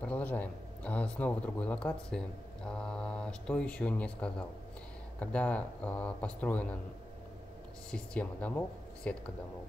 Продолжаем. А, снова в другой локации. А, что еще не сказал? Когда а, построена система домов, сетка домов,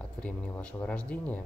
от времени вашего рождения,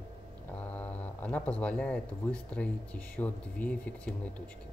она позволяет выстроить еще две эффективные точки.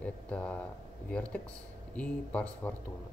Это вертекс и парс фортуны.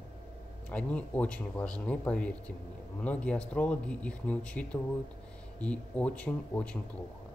Они очень важны, поверьте мне. Многие астрологи их не учитывают и очень-очень плохо.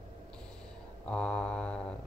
А,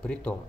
притом,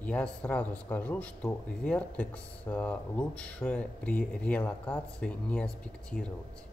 я сразу скажу, что вертекс э, лучше при релокации не аспектировать.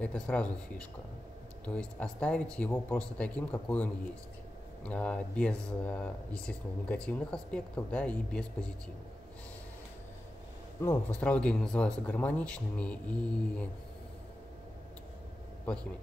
Это сразу фишка. То есть оставить его просто таким, какой он есть. А, без, э, естественно, негативных аспектов, да, и без позитивных ну, в астрологии они называются гармоничными и плохими.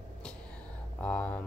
А,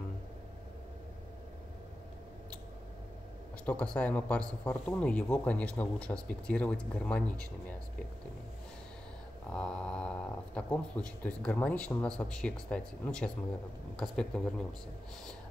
что касаемо Парса Фортуны, его, конечно, лучше аспектировать гармоничными аспектами. А в таком случае, то есть гармоничным у нас вообще, кстати, ну сейчас мы к аспектам вернемся.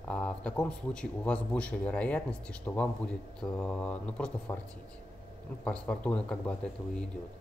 А в таком случае у вас больше вероятности, что вам будет э, ну просто фартить. Ну, Парс Фортуны как бы от этого идет.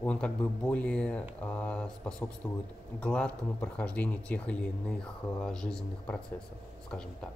Он как бы более э, способствует гладкому прохождению тех или иных э, жизненных процессов, скажем так.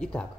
Итак,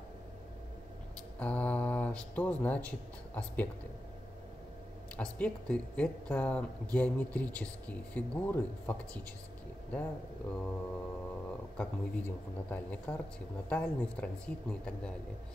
э, что значит аспекты? Аспекты – это геометрические фигуры, фактически, да, э, как мы видим в натальной карте, в натальной, в транзитной и так далее –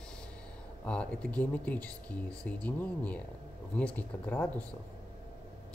а, это геометрические соединения в несколько градусов,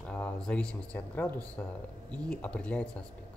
а, в зависимости от градуса, и определяется аспект.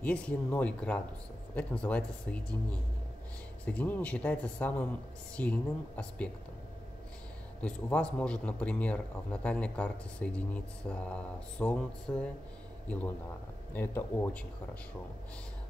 Если 0 градусов, это называется соединение. Соединение считается самым сильным аспектом. То есть у вас может, например, в натальной карте соединиться Солнце и Луна. Это очень хорошо.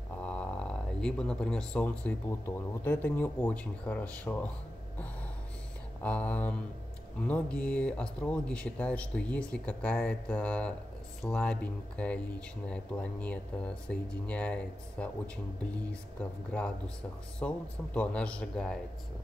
А, либо, например, Солнце и Плутон. Вот это не очень хорошо. Многие астрологи считают, что если какая-то слабенькая личная планета соединяется очень близко в градусах с Солнцем, то она сжигается.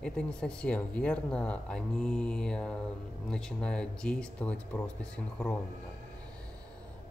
Это не совсем верно, они э, начинают действовать просто синхронно.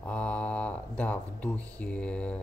А, да, в духе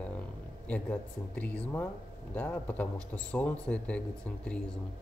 эгоцентризма, да, потому что Солнце это эгоцентризм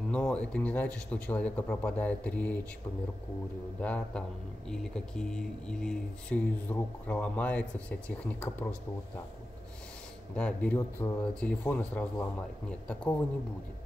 но это не значит, что у человека пропадает речь по Меркурию, да, там, или какие, или все из рук ломается, вся техника просто вот так вот. Да, берет э, телефон и сразу ломает. Нет, такого не будет.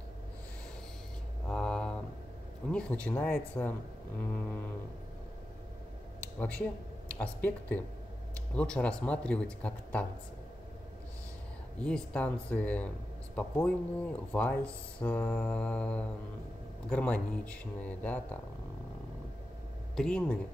А, у них начинается вообще аспекты лучше рассматривать как танцы. Есть танцы спокойные, вальс, э, гармоничные, да, там, трины,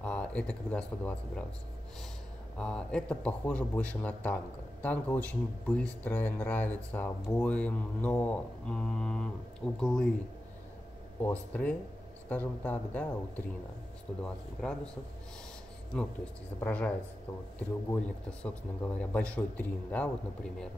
а, это когда 120 градусов. А, это похоже больше на танго. Танго очень быстрое, нравится обоим, но м, углы острые, скажем так, да, у трина 120 градусов. Ну, то есть изображается это вот треугольник-то, собственно говоря, большой трин, да, вот, например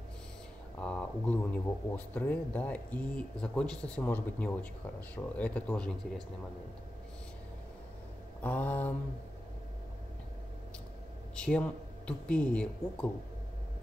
а, углы у него острые, да, и закончится все может быть не очень хорошо. Это тоже интересный момент. А, чем тупее угол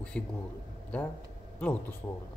у фигуры, да, ну вот условно,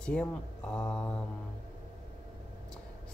тем а,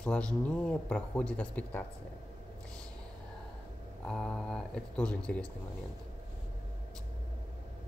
сложнее проходит аспектация. А, это тоже интересный момент.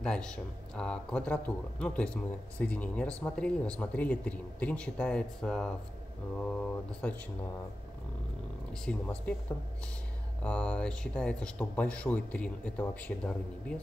Дальше. А, квадратура. Ну, то есть мы соединение рассмотрели, рассмотрели трин. Трин считается э, достаточно сильным аспектом. Э, считается, что большой трин – это вообще дары небес.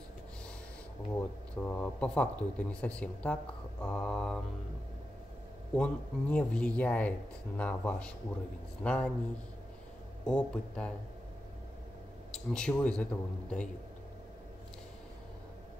Вот. Э, по факту это не совсем так. Э, он не влияет на ваш уровень знаний, опыта. Ничего из этого не дает.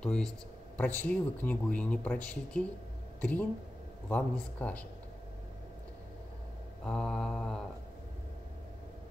То есть, прочли вы книгу или не прочли, Трин вам не скажет. А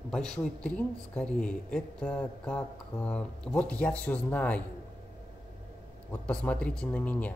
большой трин, скорее, это как э, вот я все знаю, вот посмотрите на меня.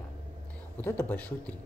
Вот это большой трин.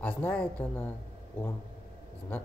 А знает она, он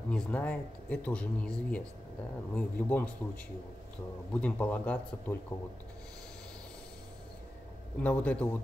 не знает, это уже неизвестно. Да? Мы в любом случае вот, э, будем полагаться только вот на вот это вот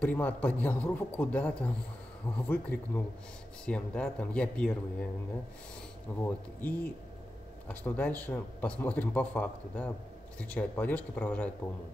примат поднял руку, да, там выкрикнул всем, да, там я первый, да, вот, и, а что дальше, посмотрим по факту, да, встречают по одежке, провожают по уму.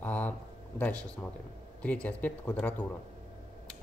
А дальше смотрим. Третий аспект – квадратура.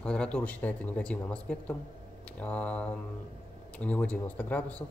Квадратура считается негативным аспектом, а, у него 90 градусов.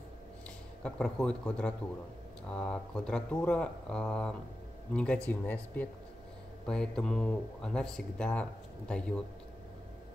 Как проходит квадратура? А, квадратура а, – негативный аспект, поэтому она всегда дает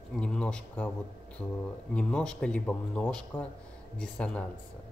немножко вот э, немножко либо множко диссонанса.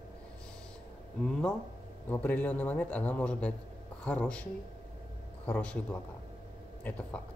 Но в определенный момент она может дать хорошие, хорошие блага. Это факт.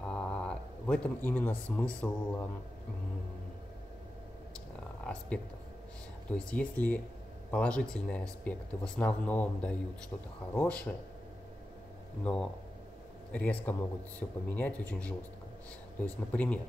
А в этом именно смысл аспектов. То есть если положительные аспекты в основном дают что-то хорошее, но резко могут все поменять очень жестко. То есть, например,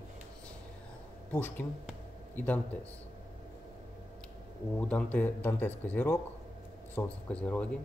Пушкин и Дантес. У Данте, Дантес Козерог, Солнце в Козероге,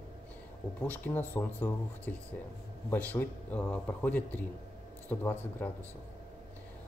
у Пушкина Солнце в Тельце. Большой э, проходит трин, 120 градусов.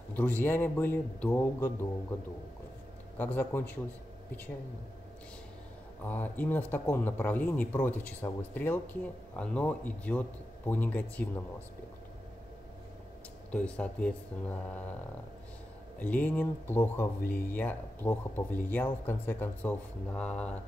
Друзьями были долго-долго-долго. Как закончилось? Печально. А именно в таком направлении против часовой стрелки оно идет по негативному аспекту. То есть, соответственно, Ленин плохо, влия... плохо повлиял, в конце концов, на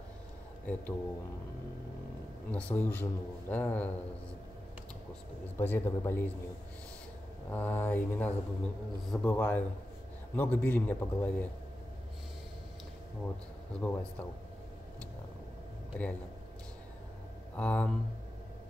эту, на свою жену, да, с, господи, с базедовой болезнью. А, имена забы... забываю. Много били меня по голове. Вот, забывать стал. Реально. А,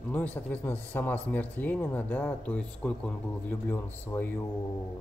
ну и, соответственно, сама смерть Ленина, да, то есть сколько он был влюблен в свою,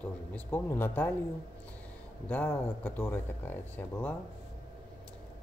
тоже не вспомню, Наталью, да, которая такая вся была.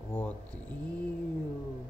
Вот, и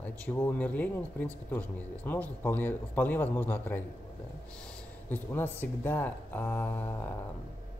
от чего умер Ленин, в принципе, тоже неизвестно. Может, вполне, вполне возможно, отравил. Да? То есть у нас всегда а,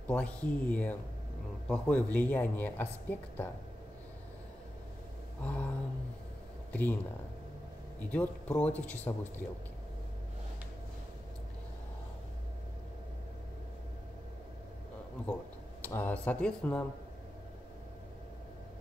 плохие, плохое влияние аспекта Трина идет против часовой стрелки. Вот. А, соответственно,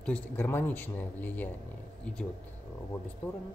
то есть гармоничное влияние идет в обе стороны,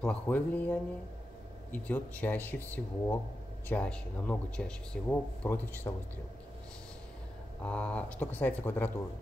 плохое влияние идет чаще всего, чаще, намного чаще всего против часовой стрелки. А что касается квадратуры,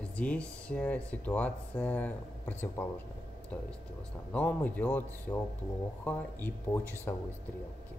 Здесь э, ситуация противоположная. То есть в основном идет все плохо и по часовой стрелке.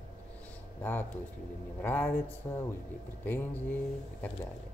Да, то есть людям не нравится, у людей претензии и так далее.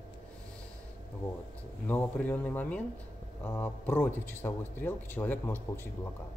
Вот. Но в определенный момент а, против часовой стрелки человек может получить блага.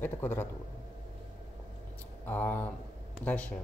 Это квадратура. А дальше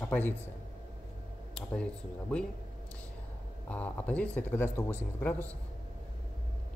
оппозиция оппозицию забыли. А оппозиция это когда 180 градусов,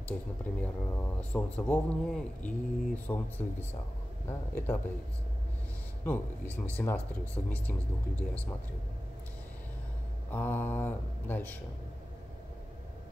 то есть, например, э, Солнце в Овне и Солнце в Весах. Да, это оппозиция. Ну, если мы синастрию совместим с двух людей рассматриваем. А дальше.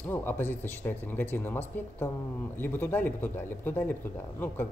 Ну, оппозиция считается негативным аспектом либо туда, либо туда, либо туда, либо туда. Ну, как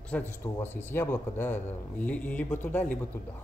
представьте, что у вас есть яблоко, да, либо туда, либо туда.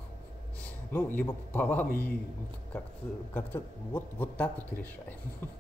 Ну, либо пополам и как-то, как-то вот, вот так вот и решаем.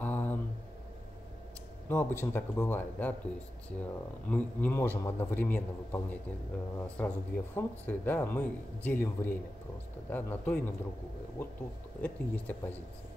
А, ну, обычно так и бывает, да, то есть э, мы не можем одновременно выполнять э, сразу две функции, да, а мы делим время просто, да, на то и на другое. Вот тут вот, это и есть оппозиция.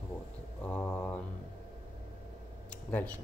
Вот. А, дальше.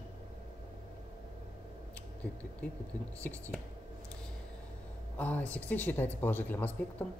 Ты-ты-ты-ты-ты. 60. А, секстиль считается положительным аспектом,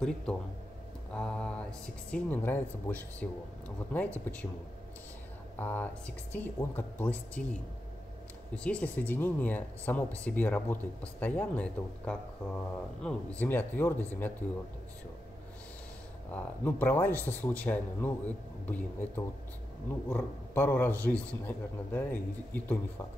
при том, а, секстиль мне нравится больше всего. Вот знаете почему? А, секстиль, он как пластилин. То есть если соединение само по себе работает постоянно, это вот как, э, ну, земля твердая, земля твердая, все. А, ну, провалишься случайно, ну, э, блин, это вот, ну, пару раз в жизни, наверное, да, и, и то не факт.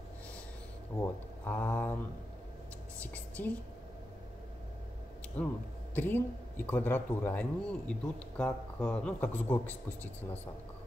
Вот. А секстиль, ну, трин и квадратура, они идут как, э, ну, как с горки спуститься на санках.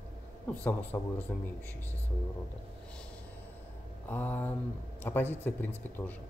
Ну, само собой разумеющиеся своего рода. А оппозиция, в принципе, тоже.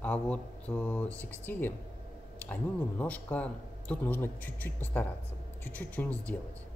А вот э, секстили, они немножко... Тут нужно чуть-чуть постараться, чуть-чуть что-нибудь сделать.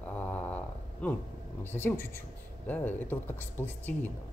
А, ну, не совсем чуть-чуть, да, это вот как с пластилином.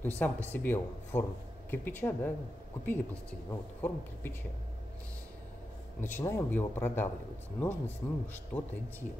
То есть сам по себе он форм кирпича, да, купили пластилин, ну вот форма кирпича. Начинаем его продавливать, нужно с ним что-то делать.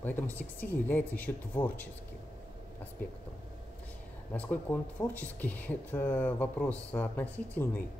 Поэтому секстиль является еще творческим аспектом. Насколько он творческий, это вопрос относительный.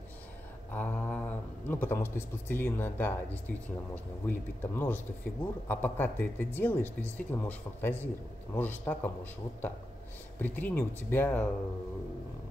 А, ну, потому что из пластилина, да, действительно можно вылепить там множество фигур, а пока ты это делаешь, ты действительно можешь фантазировать. Можешь так, а можешь вот так. При трине у тебя э,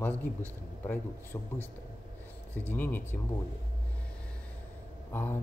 мозги быстро не пройдут, все быстро. Соединение тем более. А,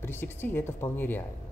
при секстиле это вполне реально.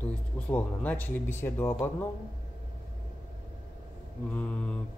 То есть, условно, начали беседу об одном,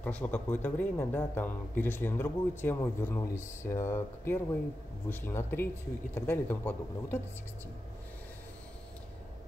прошло какое-то время, да, там перешли на другую тему, вернулись э, к первой, вышли на третью и так далее и тому подобное. Вот это секстиль.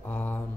А,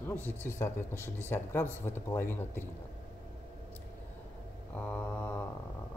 ну, секстиль, соответственно, 60 градусов, это половина трина. А,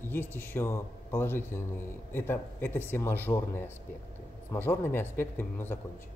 Есть еще положительные, это, это все мажорные аспекты. С мажорными аспектами мы закончим.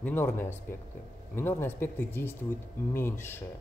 Минорные аспекты. Минорные аспекты действуют меньше.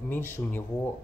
Меньше у него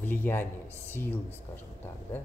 влияния, силы, скажем так, да.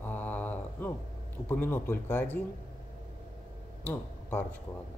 А, ну, упомяну только один, ну, парочку, ладно.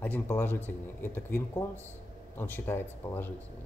Один положительный – это квинконс, он считается положительным.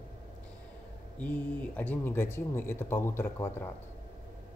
И один негативный – это полутора квадрат.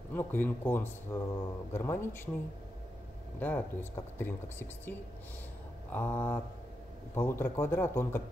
Ну, квинконс э, гармоничный, да, то есть как трин, как секстиль. А полутора квадрат, он как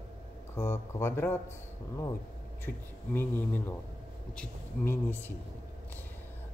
квадрат, ну, чуть менее минор, чуть менее сильный.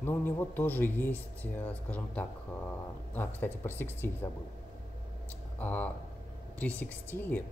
Но у него тоже есть, э, скажем так, э, а, кстати, про секстиль забыл. А, при секстиле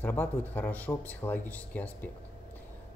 срабатывает хорошо психологический аспект.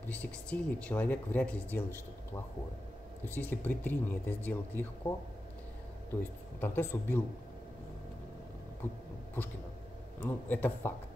При секстиле человек вряд ли сделает что-то плохое. То есть если при трине это сделать легко, то есть Дантес убил Пушкина. Ну, это факт.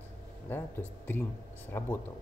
Да? То есть Трин сработал.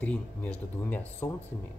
Трин между двумя солнцами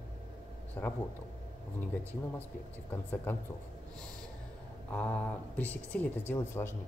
сработал в негативном аспекте, в конце концов. А при секстиле это сделать сложнее.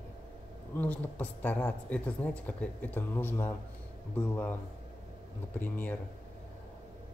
Нужно постараться. Это, знаете, как это нужно было, например,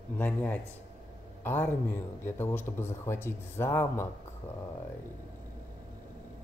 нанять армию для того, чтобы захватить замок а,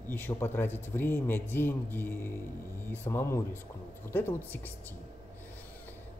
еще потратить время, деньги и самому рискнуть. Вот это вот секстиль.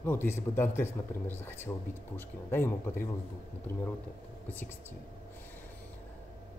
Ну вот если бы Дантес, например, захотел убить Пушкина, да, ему потребовалось бы, например, вот это, по секстилю.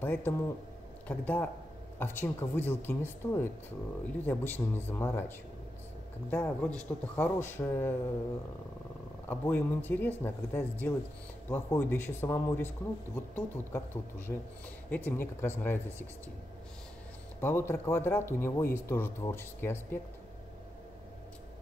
Поэтому, когда овчинка выделки не стоит, люди обычно не заморачиваются. Когда вроде что-то хорошее обоим интересно, а когда сделать плохое, да еще самому рискнуть, вот тут вот как-то вот уже, этим мне как раз нравится секстиль. Полутора квадрат у него есть тоже творческий аспект.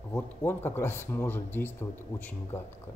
Вот он как раз может действовать очень гадко.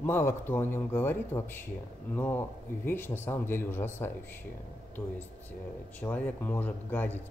Мало кто о нем говорит вообще, но вещь на самом деле ужасающая. То есть э, человек может гадить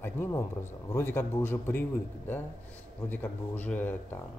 одним образом, вроде как бы уже привык, да, вроде как бы уже там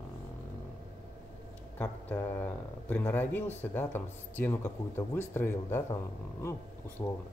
как-то приноровился, да, там стену какую-то выстроил, да, там, ну, условно.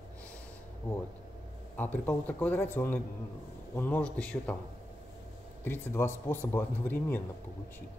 Вот. А при полутора квадрате он, он может еще там 32 способа одновременно получить.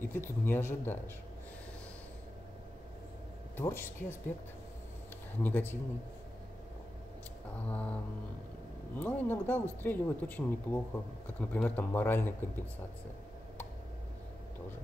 И ты тут не ожидаешь. Творческий аспект, негативный. Но иногда выстреливает очень неплохо, как, например, там моральная компенсация. Тоже.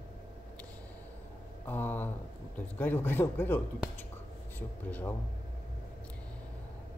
А, то есть гадил, гадил, гадил, тут чик, все, прижал.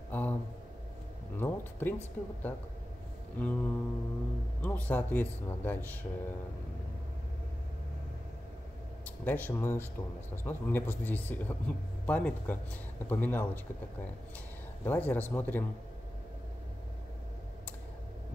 А, ну вот, в принципе, вот так. Ну, соответственно, дальше... Дальше мы что у нас рассмотрим? У меня просто здесь памятка, напоминалочка такая. Давайте рассмотрим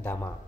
дома.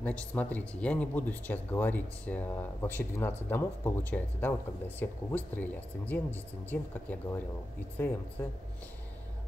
Значит, смотрите, я не буду сейчас говорить, э, вообще 12 домов получается, да, вот когда сетку выстроили, асцендент, десцендент, как я говорил, ИЦ, МЦ,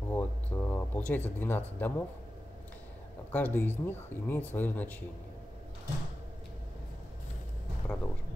вот, э, получается 12 домов, каждый из них имеет свое значение. Продолжим.